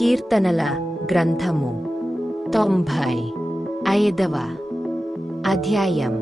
కీర్తనల గ్రంథము తొంభై ఐదవ అధ్యాయం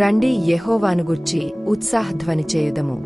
రండి యెహోవాను గుర్చి ఉత్సాహధ్వని చేయుదము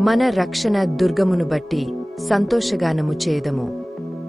మన రక్షణ దుర్గమును బట్టి సంతోషగానము చేయుదము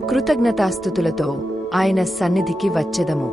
కృతజ్ఞతాస్థుతులతో ఆయన సన్నిధికి వచ్చెదము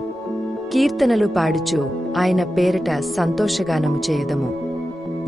కీర్తనలు పాడుచు ఆయన పేరట సంతోషగానము చేయదము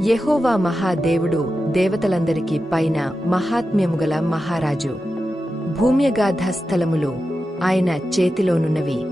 యహోవా మహాదేవుడు దేవతలందరికీ పైన మహాత్మ్యముగల మహారాజు భూమ్యగాధ స్థలములు ఆయన చేతిలోనున్నవి.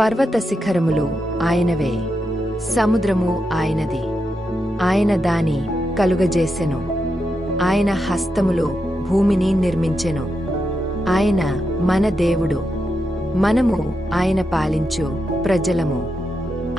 పర్వత శిఖరములు ఆయనవే. సముద్రము ఆయనది. ఆయన దాని కలుగజేసెను. ఆయన హస్తములో భూమిని నిర్మించెను. ఆయన మన దేవుడు. మనము ఆయన పాలించు ప్రజలము.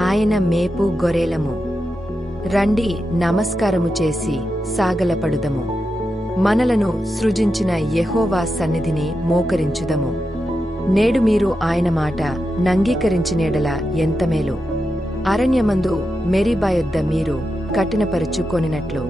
ఆయన మేపు గొరేలము రండి నమస్కారము చేసి సాగలపడుదము. మనలను సృజించిన యెహోవా సన్నిధిని మోకరించుదము. నేడు మీరు ఆయన మాట నంగీకరించినేడల ఎంతమేలు అరణ్యమందు మెరీబాయొద్ద మీరు కఠినపరుచుకొనినట్లు.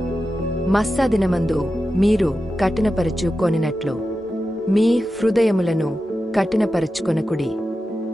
మస్సాదినమందు మీరు కఠినపరుచుకొనినట్లు. మీ హృదయములను కఠినపరుచుకొనకుడి.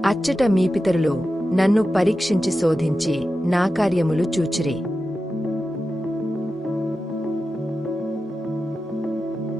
అచ్చట మీ పితరులు నన్ను పరీక్షించి శోధించి నా కార్యములు చూచిరి.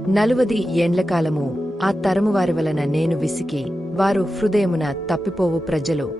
నలువది ఏండ్లకాలము ఆ తరమువారి వలన నేను విసికి వారు హృదయమున తప్పిపోవు ప్రజలు.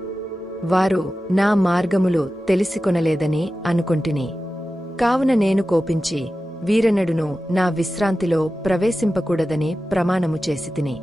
వారు నా మార్గములు తెలిసికొనలేదని అనుకొంటిని. కావున నేను కోపించి వీరనడును నా విశ్రాంతిలో ప్రవేశింపకూడదని ప్రమాణము చేసి తిని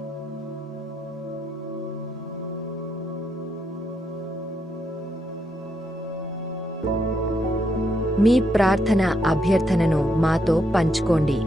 మీ ప్రార్థన అభ్యర్థనను మాతో పంచుకోండి.